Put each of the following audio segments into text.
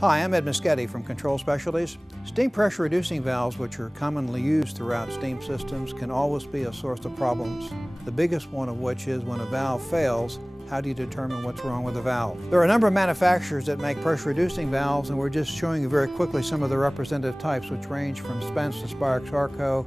Hi, I'm Ed Moschetti from Control Specialties. Steam pressure reducing valves, which are commonly used throughout steam systems, can always be a source of problems. The biggest one of which is when a valve fails, how do you determine what's wrong with the valve? There are a number of manufacturers that make pressure reducing valves and we're just showing you very quickly some of the representative types which range from Spence to Spirax Sarco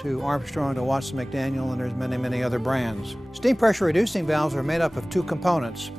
to Armstrong to Watson McDaniel and there's many, many other brands. Steam pressure reducing valves are made up of two components.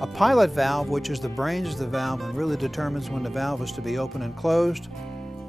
A pilot valve, which is the brains of the valve and really determines when the valve is to be open and closed,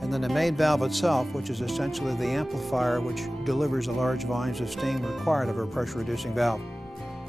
and then the main valve itself, which is essentially the amplifier which delivers the large volumes of steam required of a pressure reducing valve.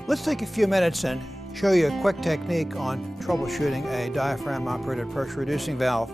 Let's take a few minutes and show you a quick technique on troubleshooting a diaphragm operated pressure reducing valve.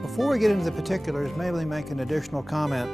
Before we get into the particulars, maybe make an additional comment.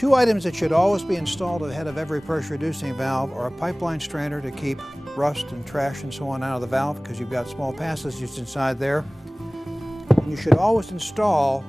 Two items that should always be installed ahead of every pressure reducing valve are a pipeline strainer to keep rust and trash and so on out of the valve because you've got small passages inside there. And you should always install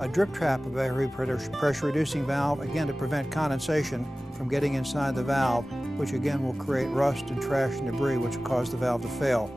a drip trap of every pressure reducing valve, again to prevent condensation from getting inside the valve, which again will create rust and trash and debris which will cause the valve to fail.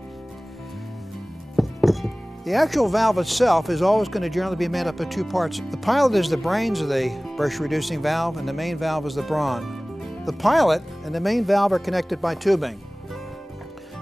The actual valve itself is always going to generally be made up of two parts. The pilot is the brains of the pressure reducing valve and the main valve is the brawn. The pilot and the main valve are connected by tubing.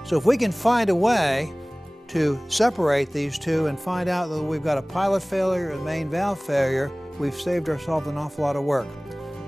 So if we can find a way to separate these two and find out that we've got a pilot failure and main valve failure, we've saved ourselves an awful lot of work.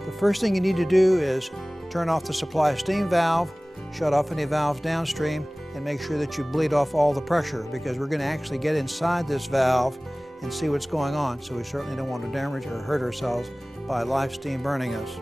The first thing you need to do is turn off the supply steam valve, shut off any valves downstream, and make sure that you bleed off all the pressure because we're going to actually get inside this valve and see what's going on. So we certainly don't want to damage or hurt ourselves by live steam burning us.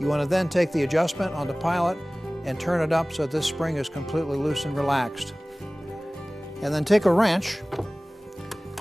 You want to then take the adjustment on the pilot and turn it up so this spring is completely loose and relaxed. And then take a wrench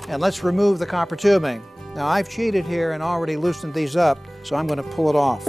and let's remove the copper tubing. Now I've cheated here and already loosened these up, so I'm going to pull it off.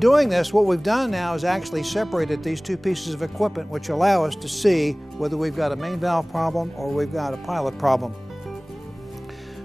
Doing this, what we've done now is actually separated these two pieces of equipment which allow us to see whether we've got a main valve problem or we've got a pilot problem.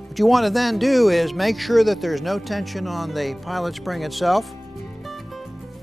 What you want to then do is make sure that there's no tension on the pilot spring itself.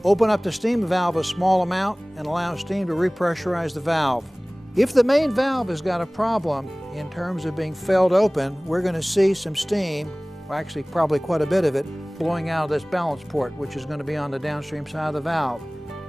Open up the steam valve a small amount and allow steam to repressurize the valve. If the main valve has got a problem in terms of being failed open, we're going to see some steam actually probably quite a bit of it, blowing out of this balance port, which is going to be on the downstream side of the valve.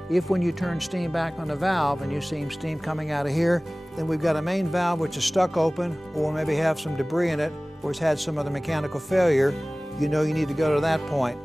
If when you turn steam back on the valve and you see steam coming out of here, then we've got a main valve which is stuck open or maybe have some debris in it or has had some other mechanical failure, you know you need to go to that point.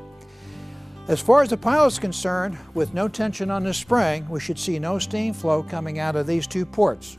As far as the pilot's concerned, with no tension on the spring, we should see no steam flow coming out of these two ports.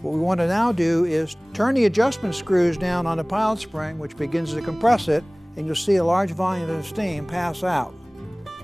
What we want to now do is turn the adjustment screws down on the pilot spring, which begins to compress it, and you'll see a large volume of steam pass out.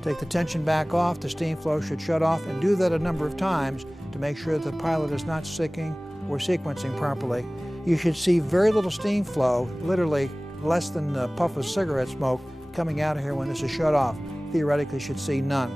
Take the tension back off, the steam flow should shut off, and do that a number of times to make sure the pilot is not syncing or sequencing properly. You should see very little steam flow, literally less than a puff of cigarette smoke, coming out of here when this is shut off. Theoretically should see none.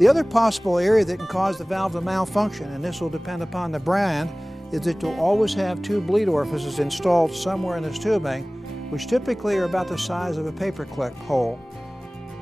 The other possible area that can cause the valve to malfunction, and this will depend upon the brand, is that you'll always have two bleed orifices installed somewhere in this tubing, which typically are about the size of a paperclip hole.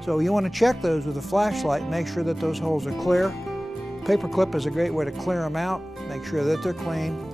So you want to check those with a flashlight and make sure that those holes are clear. Paperclip is a great way to clear them out, make sure that they're clean.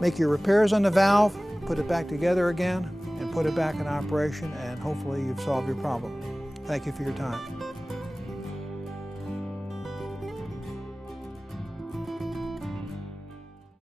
Make your repairs on the valve, put it back together again, and put it back in operation, and hopefully you've solved your problem. Thank you for your time.